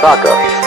Osaka.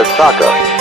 Osaka.